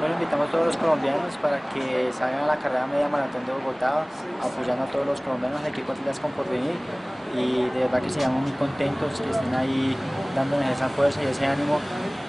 Bueno, invitamos a todos los colombianos para que salgan a la carrera media maratón de Bogotá, apoyando a todos los colombianos, al equipo Atletas con Porvenir y de verdad que seamos muy contentos que estén ahí dándonos esa fuerza y ese ánimo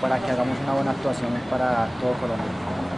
para que hagamos una buena actuación para todo Colombia.